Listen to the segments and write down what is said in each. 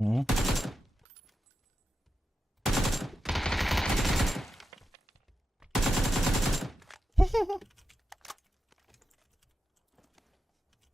М.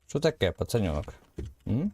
Що таке, пацаньок? М?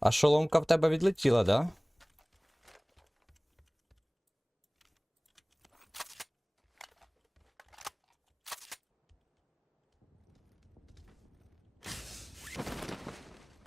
А шоломка в тебе відлетіла, да?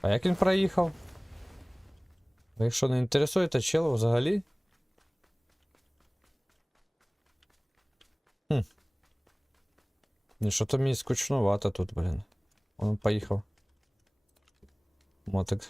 А як він проїхав? Ви якщо не інтересуєте чело взагалі? Хм. Ні, що то мені скучнувато тут, блін. Он поїхав. Мотик.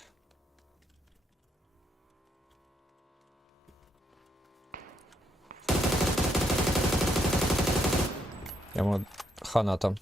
Йому хана там.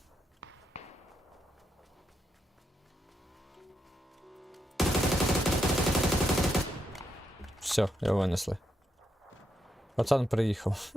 Все, його винесли. Пацан приїхав.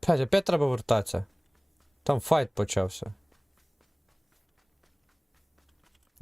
П'ять, опять треба вертатися. Там файт почався.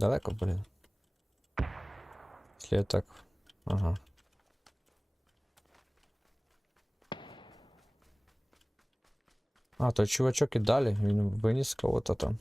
Далеко, блін. Якщо я так. Ага. А, той чувачок і далі, він виніс кого-то там.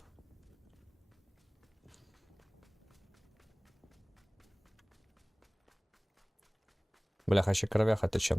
Бляха, ще кровяха тече.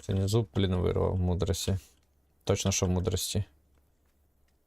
Це не зуб, блін, вирвав в мудрості. Точно, що в мудрості.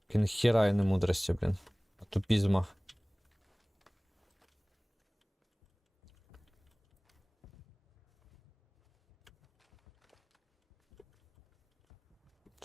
Кін хіра і не мудрості, блін. А тупізма.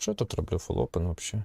Що я тут роблю open вообще?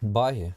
Баги?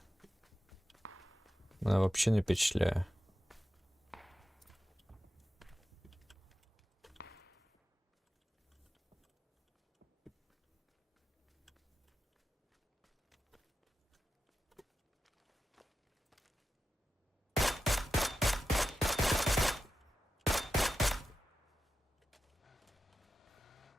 Мене вообще не впечатляє.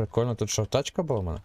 Прикольно, тут що, тачка була в мене?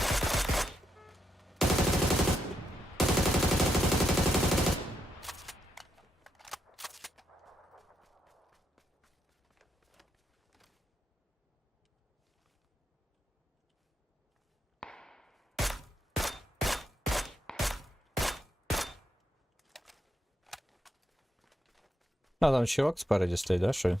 А, там чувак спереді стоїть, да, що? він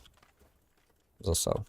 Засав.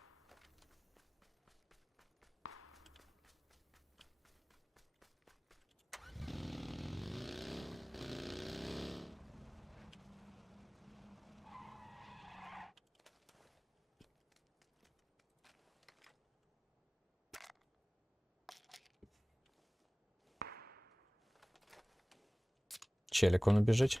Челик он біжить.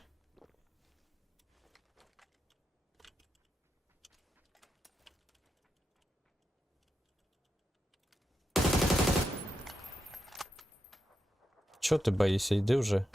Чо ти боїшся? Йди вже.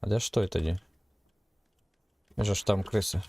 А де ж той тоді? Може ж там криси.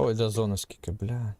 Ой, да зона скільки, блядь.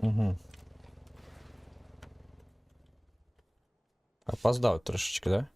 Угу. Опоздав трошечки, да?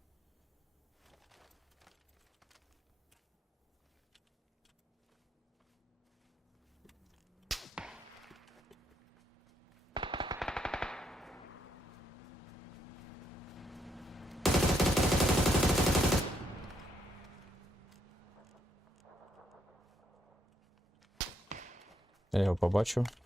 Я його побачив.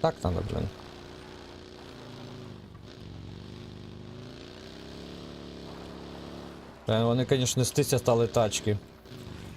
Так надо, блин. Вони, конечно, нестися стали тачки.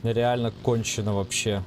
Нереально кончено вообще.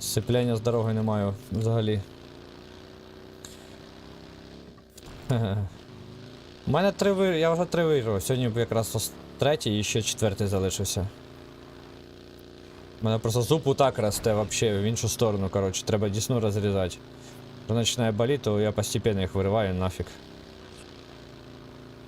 Сцеплення з дороги не маю взагалі. У мене три ви... Я вже три виграв. Сьогодні якраз третій і ще четвертий залишився. У мене просто зуб утак росте вообще в іншу сторону, коротше, треба дісну розрізати. Когда начинает болеть, то я постепенно их вырываю нафиг.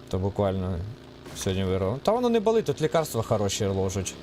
То буквально сьогодні вирвав. Та воно не болить, тут лікарства хороші ложать.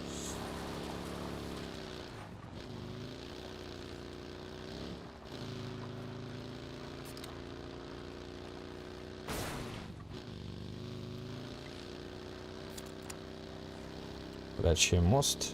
Блядь, мост.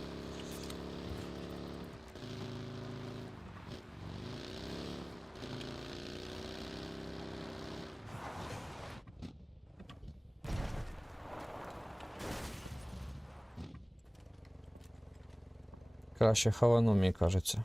Краще хавану, мені кажеться.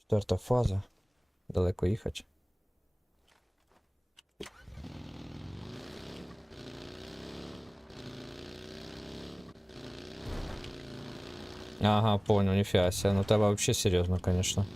Четверта фаза. Далеко їхати. Ага, понял, ніфіга ся. Ну тебе вообще серйозно, конечно.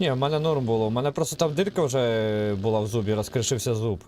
Ні, в мене норм було. У мене просто там дирка вже була в зубі, розкришився зуб.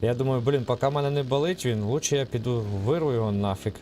Я думаю, блін, поки мене не болить він, лучше я піду вирву його нафіг.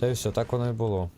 Та й все, так воно і було.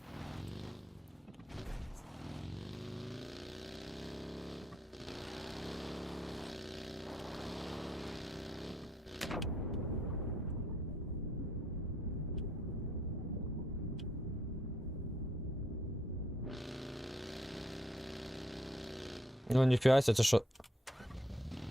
Ну, ніфіга це що?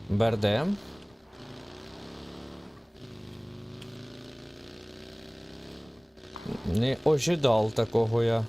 БРДМ? Не ожидал такого я.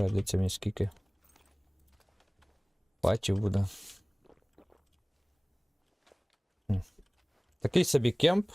прийдеться мені скільки? Патів буде. Хм. Такий собі кемп.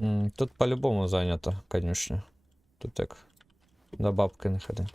М, Тут по-любому зайнято, конюшня. Тут як до бабки не ходи.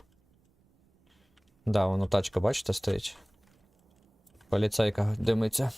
Да, воно тачка, бачите, стоїть. Поліцейка димиться.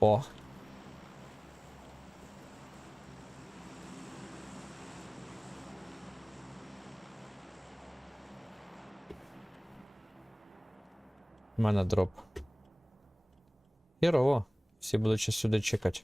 О. У мене дроп. Хірово. Всі будуть сюди чекати.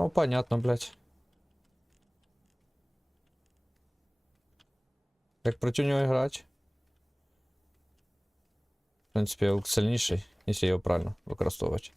Ну, понятно, блядь. Як проти нього грати? В принципі, я сильніший, якщо його правильно використовувати.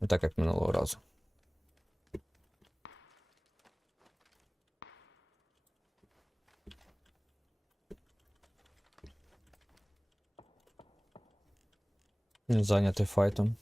Не так, як минулого разу. Він зайнятий файтом.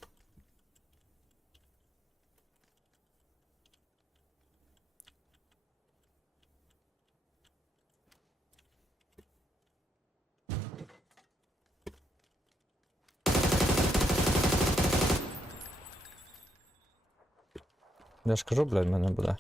Я ж кажу, блядь, мене буде.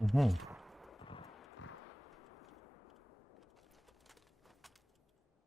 Угу.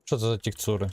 Що це за тікцури?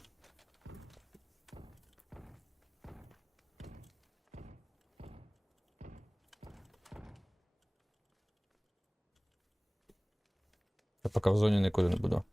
Поки в зоні нікуди не буду.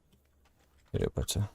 Ріпатися.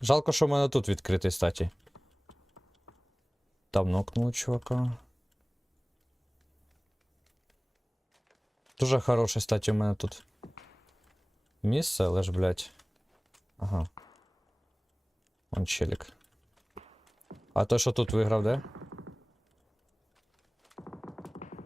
Жалко, що в мене тут відкритий статі. Там нокнули чувака. Дуже хороше, статі, у мене тут. Місце, але ж, блядь. Ага. Вон челік. А той, що тут виграв, де?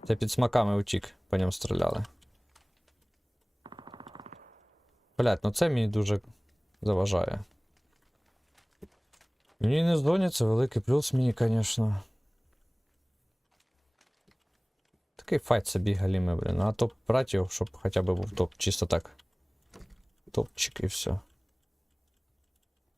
Це під смаками утік, по ньому стріляли. Блять, ну це мені дуже заважає. Мені не це великий плюс мені, звісно. Такий файт собі галіми, блін. А топ його, щоб хоча б був топ, чисто так. Топчик і все.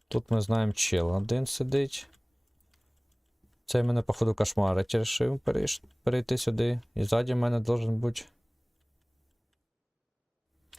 Тут ми знаємо чел один сидить. Цей мене, походу, кошмарить рішив перейти сюди. І ззаді в мене должен бути.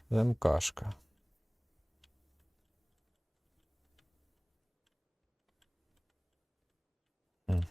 МКшка.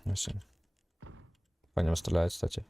Ось він. По ньому стріляють, кстати.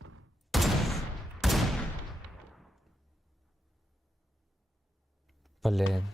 Блін.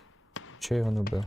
Чого його не бив?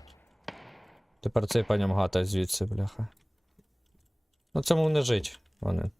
Тепер цей по гата звідси, бляха. Ну цьому не жить, вони.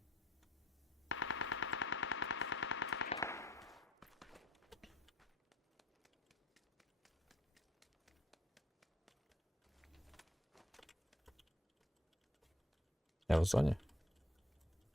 Я в зоні.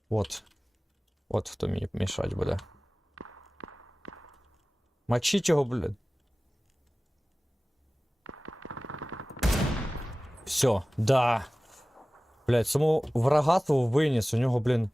От. От хто мені мішать буде. Мочіть його, блядь. Все, да. Блять, самого врага свого виніс, у нього, блін.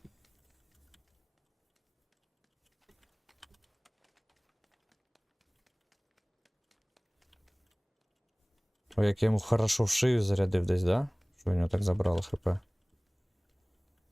Ой, як я йому хорошо в шию зарядив десь, да? Що у нього так забрало хп.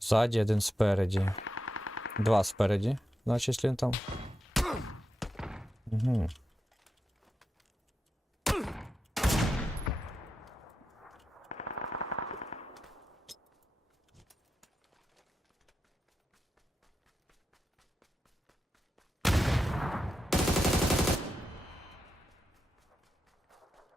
Ззаді, один спереді. Два спереді, значить, він там. Угу.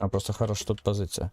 А просто хороша тут позиція.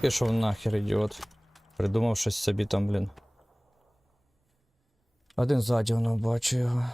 Пішов нахер, ідіот. Придумав щось собі там, блін. Один ззаді воно бачу його.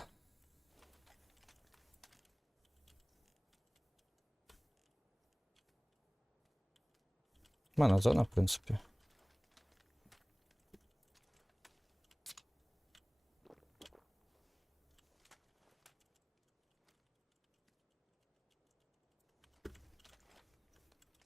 У мене зона, в принципі.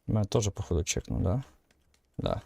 У мене теж, походу, чекнув, да? Да.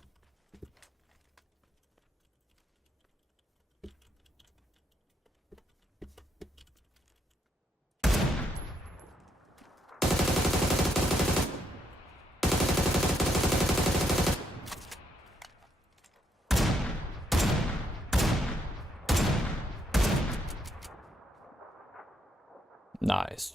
Nice.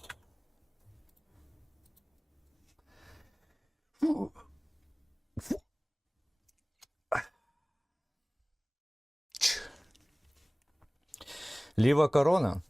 Ліва корона,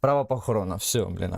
права похорона. Все, блін.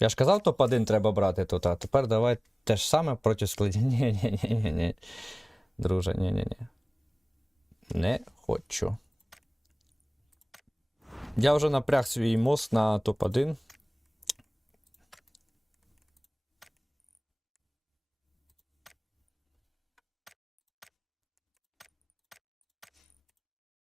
Я ж казав, топ-1 треба брати тут, а тепер давай те ж саме проти складі. Ні, ні, ні, ні, ні. Друже, ні, ні, ні. Не хочу. Я вже напряг свій мост на топ-1.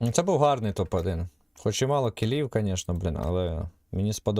Ну, Це був гарний топ-1. Хоч і мало кілів, звісно, блін, але мені сподобалося.